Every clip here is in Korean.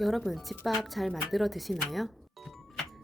여러분, 집밥 잘 만들어 드시나요?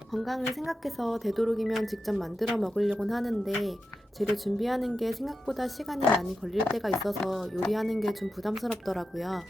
건강을 생각해서 되도록이면 직접 만들어 먹으려곤 하는데 재료 준비하는 게 생각보다 시간이 많이 걸릴 때가 있어서 요리하는 게 좀 부담스럽더라고요.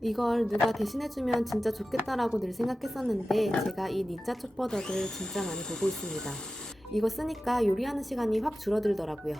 이걸 누가 대신해주면 진짜 좋겠다라고 늘 생각했었는데 제가 이 닌자 촉버 덕을 진짜 많이 보고 있습니다. 이거 쓰니까 요리하는 시간이 확 줄어들더라고요.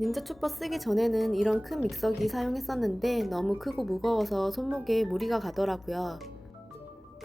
닌자 촉버 쓰기 전에는 이런 큰 믹서기 사용했었는데 너무 크고 무거워서 손목에 무리가 가더라고요.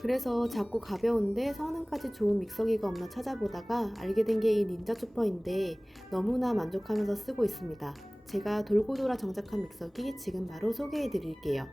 그래서 작고 가벼운데 성능까지 좋은 믹서기가 없나 찾아보다가 알게 된 게 이 닌자 초퍼인데 너무나 만족하면서 쓰고 있습니다. 제가 돌고 돌아 정착한 믹서기 지금 바로 소개해 드릴게요.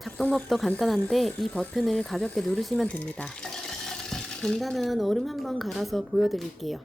작동법도 간단한데 이 버튼을 가볍게 누르시면 됩니다. 간단한 얼음 한번 갈아서 보여드릴게요.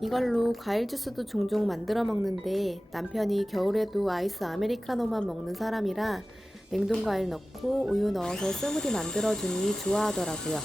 이걸로 과일 주스도 종종 만들어 먹는데 남편이 겨울에도 아이스 아메리카노만 먹는 사람이라 냉동 과일 넣고 우유 넣어서 스무디 만들어 주니 좋아하더라고요.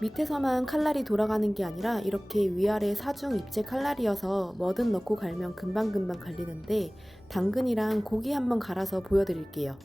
밑에서만 칼날이 돌아가는 게 아니라 이렇게 위아래 사중 입체 칼날이어서 뭐든 넣고 갈면 금방금방 갈리는데 당근이랑 고기 한번 갈아서 보여드릴게요.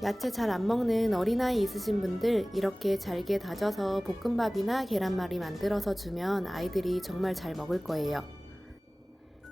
야채 잘 안 먹는 어린아이 있으신 분들 이렇게 잘게 다져서 볶음밥이나 계란말이 만들어서 주면 아이들이 정말 잘 먹을 거예요.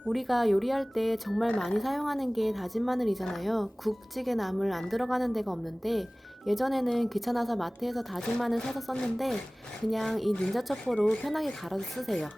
우리가 요리할 때 정말 많이 사용하는 게 다진 마늘이잖아요. 국찌개 나물 안 들어가는 데가 없는데 예전에는 귀찮아서 마트에서 다진 마늘 사서 썼는데 그냥 이 닌자 첩보로 편하게 갈아서 쓰세요.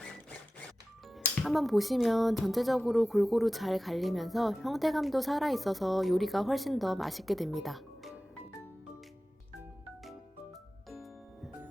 한번 보시면 전체적으로 골고루 잘 갈리면서 형태감도 살아있어서 요리가 훨씬 더 맛있게 됩니다.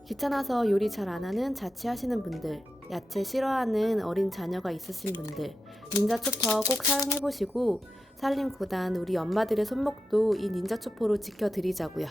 귀찮아서 요리 잘 안 하는 자취하시는 분들, 야채 싫어하는 어린 자녀가 있으신 분들, 닌자 초퍼 꼭 사용해 보시고 살림 고단 우리 엄마들의 손목도 이 닌자 초퍼로 지켜 드리자고요.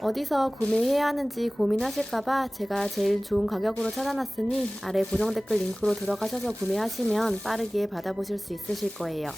어디서 구매해야 하는지 고민하실까봐 제가 제일 좋은 가격으로 찾아놨으니 아래 고정 댓글 링크로 들어가셔서 구매하시면 빠르게 받아보실 수 있으실 거예요.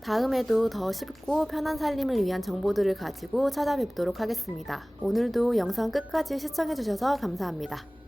다음에도 더 쉽고 편한 살림을 위한 정보들을 가지고 찾아뵙도록 하겠습니다. 오늘도 영상 끝까지 시청해주셔서 감사합니다.